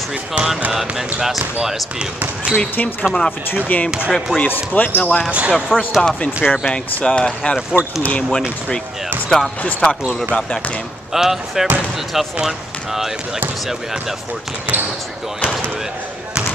Sharif Khan, uh, men's basketball at SPU. Sharif, team's coming off a two-game trip where you split in Alaska. First off, in Fairbanks, uh, had a 14-game winning streak. Yeah. Stop. Just talk a little bit about that game. Uh, Fairbanks was a tough one. Uh, like you said, we had that 14-game win streak going into it,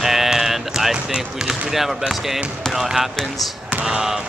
and I think we just we didn't have our best game. You know, it happens. Um,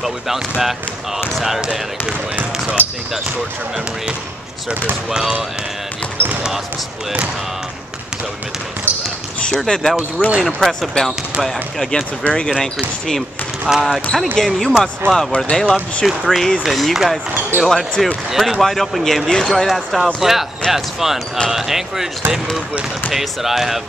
but we bounced back on Saturday and a good win. So I think that short-term memory served us well, and even though we lost, we split. Um, so we made the most of that. Sure did. That was really an impressive bounce back against a very good Anchorage team. Uh, kind of game you must love, where they love to shoot threes and you guys a lot too. Yeah. Pretty wide open game. Do you enjoy that style of play? Yeah, yeah, it's fun. Uh, Anchorage, they move with a pace that I have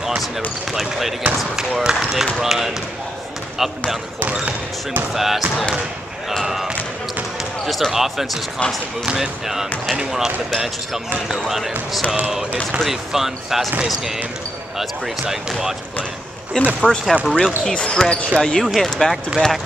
honestly never like played against before. They run up and down the court extremely fast. They're um, just their offense is constant movement. Um, anyone off the bench is coming in, they're running. So it's a pretty fun, fast-paced game. Uh, it's pretty exciting to watch and play. In the first half, a real key stretch, uh, you hit back-to-back.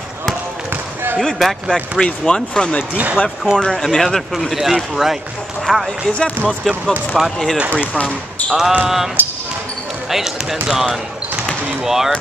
You hit back-to-back threes, one from the deep left corner and the other from the Yeah. deep right. How is that the most difficult spot to hit a three from? Um, I think it just depends on who you are.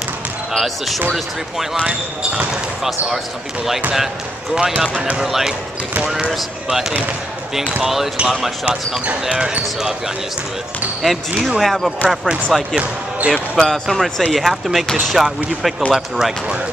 Uh, it's the shortest three-point line um, across the arc. Some people like that. Growing up, I never liked the corners, but I think being in college, a lot of my shots come from there, and so I've gotten used to it. And do you have a preference, like if if uh, someone would say you have to make this shot, would you pick the left or right corner?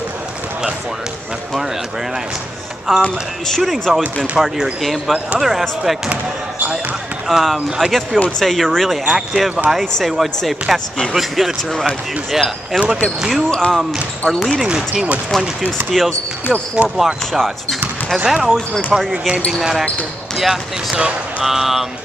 Left corner. Left corner, Yeah. very nice. Um, shooting's always been part of your game, but other aspect, I, um, I guess people would say you're really active. I say I'd say pesky would be the term I'd use. Yeah. And look at you um, are leading the team with 22 steals. You have four block shots. Has that always been part of your game, being that active? Yeah, I think so. Um,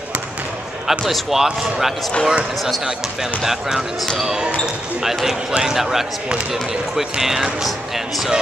I play squash, racket sport, and so that's kind of like my family background. And so I think playing that racket sport has given me quick hands, and so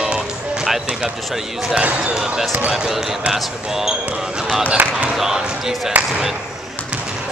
I think I've just tried to use that to the best of my ability in basketball. Um, and a lot of that comes on defense with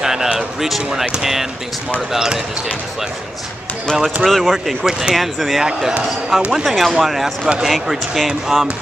kind of reaching when I can, being smart about it, and just getting deflections. Well, it's really working. Quick Thank hands you. in the active. Uh, one thing I wanted to ask about the Anchorage game. Um,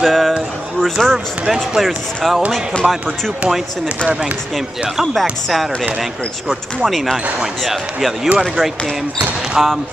the reserves bench players uh, only combined for two points in the Fairbanks game. Yeah. Come back Saturday at Anchorage, scored 29 points Yeah. together. You had a great game. Um,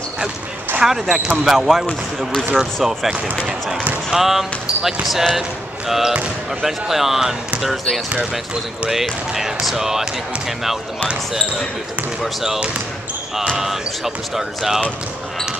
how did that come about? Why was the reserve so effective against Anchorage? Um, like you said, uh, our bench play on Thursday against Fairbanks wasn't great, and so I think we came out with the mindset of we have to prove ourselves, um, just help the starters out, um,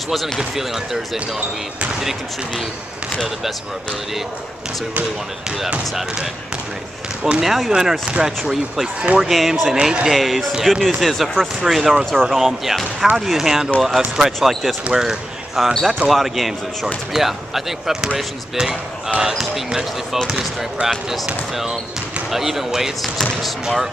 just wasn't a good feeling on Thursday knowing we didn't contribute to the best of our ability, so we really wanted to do that on Saturday. Great. Well, now you enter a stretch where you play four games in eight days. Yeah. Good news is the first three of those are at home. Yeah. How do you handle a stretch like this where uh, that's a lot of games in a short span? Yeah, I think preparation's big. Uh, just being mentally focused during practice and film, uh, even weights, just being smart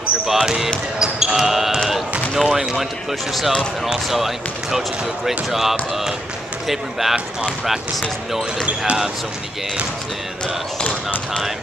with your body, uh, knowing when to push yourself, and also I think the coaches do a great job of tapering back on practices, knowing that we have so many games in a short amount of time.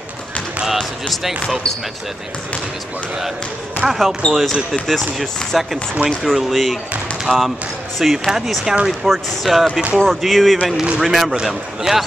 Uh, so just staying focused mentally, I think, is the biggest part of that. How helpful is it that this is your second swing through a league? Um, so you've had these counter reports uh, before, or do you even remember them for the yeah.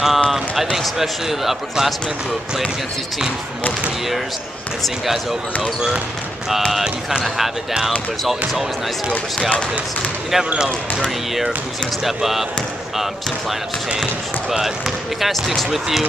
Um, I think especially the upperclassmen who have played against these teams for multiple years and seen guys over and over, uh, you kind of have it down. But it's, al- it's always nice to go over scout because you never know during a year who's going to step up. Um, team lineups change, but it kind of sticks with you,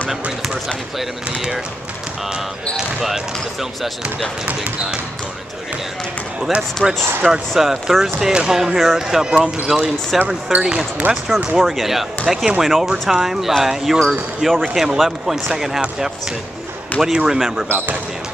remembering the first time you played them in the year. Um, but the film sessions are definitely a big time going into it again. Well, that stretch starts uh, Thursday at home here at uh, Brougham Pavilion, 7:30 against Western Oregon. Yeah. That game went overtime. Yeah. Uh, you were you overcame 11 point second half deficit. What do you remember about that game?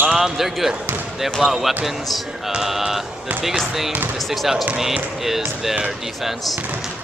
Um, they're good. They have a lot of weapons. Uh, the biggest thing that sticks out to me is their defense.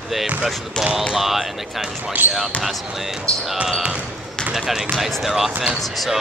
They pressure the ball a lot, and they kind of just want to get out in passing lanes. Um, that kind of ignites their offense. So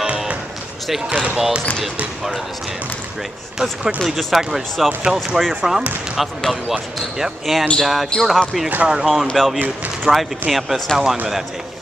just taking care of the ball is going to be a big part of this game. Great. Let's quickly just talk about yourself. Tell us where you're from. I'm from Bellevue, Washington. Yep. And uh, if you were to hop in your car at home in Bellevue, drive to campus, how long would that take you?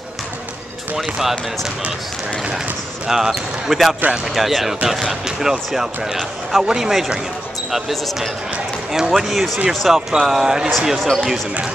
25 minutes at most. Very nice. Uh, without traffic, I Yeah, assume. without traffic. Without without traffic. Yeah. Uh, what are you majoring in? Uh, business management. And what do you see yourself? Uh, how do you see yourself using that?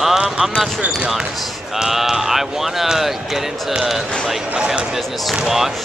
Um, I'm not sure to be honest. Uh, I want to get into like a family business squash,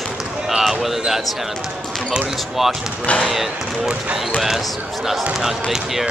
uh, whether that's kind of promoting squash and bringing it more to the U.S. It's not, not as big here.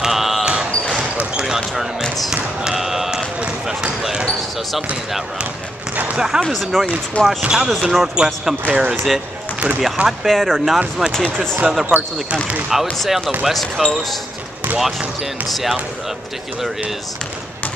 Um, but putting on tournaments uh, with professional players. So something in that realm. So how does the North in squash? How does the Northwest compare? Is it would it be a hotbed or not as much interest as other parts of the country? I would say on the West Coast, Washington, Seattle in particular is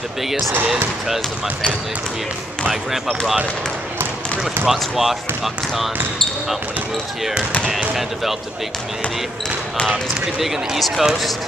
the biggest it is because of my family. We, my grandpa brought it, pretty much brought squash from Pakistan um, when he moved here and kind of developed a big community. Um, it's pretty big on the East Coast,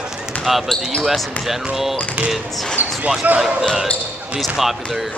uh, but the U.S. in general, it's squash like the least popular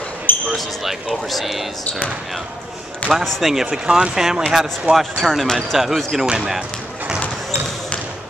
versus like overseas. Uh, yeah. Last thing, if the Khan family had a squash tournament, uh, who's going to win that?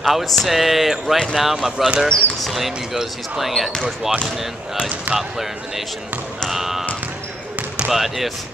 I would say right now my brother Salim, he goes, he's playing at George Washington. Uh, he's a top player in the nation. Um, but if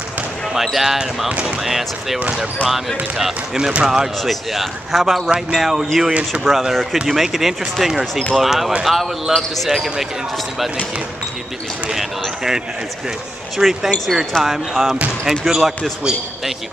my dad and my uncle and my aunts, if they were in their prime, it would be tough. In their prime, obviously. yeah. How about right now, you against your brother? Could you make it interesting, or is he blowing I away? I would love to say I can make it interesting, but I think he'd, he'd beat me pretty handily. Very nice, great. Sharif, thanks for your time, um, and good luck this week. Thank you.